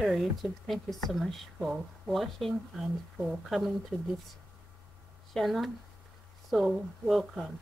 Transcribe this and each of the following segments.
hello youtube. Thank you so much for watching and for coming to this channel. So welcome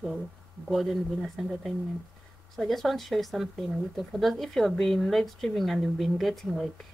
to golden vennus entertainment. So i just want to show you something. Little for those if you've been live streaming and you've been getting like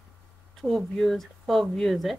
two views four views eh,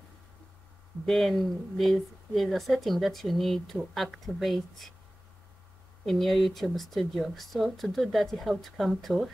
then there's there's a setting that you need to activate in your youtube studio. So to do that you have to come to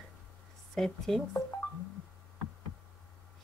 settings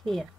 here.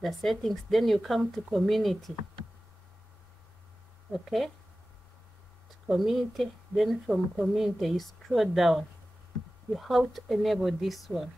The settings then you come to community. Okay? To community then from community you scroll down. You have to enable this one.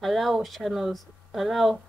Allow channels allow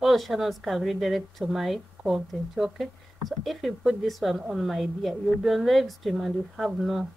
all channels can redirect to my content okay? So if you put this one on my dear you'll be on live stream and you have no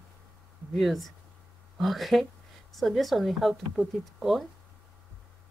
views okay? So this one we have to put it on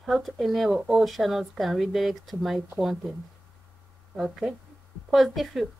how to enable all channels can redirect to my content. Okay? Because if you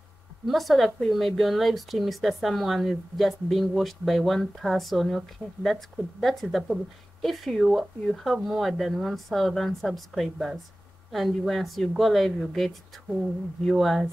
most of the people you may be on live stream is that someone is just being watched by one person okay? That's good that is the problem. If you you have more than 1000 subscribers and once you go live you get two viewers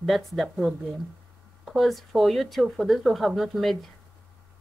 that's the problem. Because for youtube for those who have not made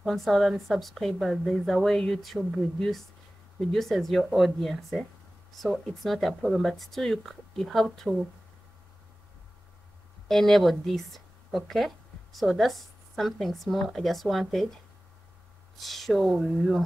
1000 subscribers there is a way youtube reduce reduces your audience eh? so it's not a problem but still you, you have to enable this okay? So that's something small i just wanted to show you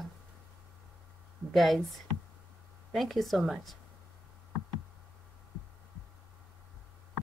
guys. Thank you so much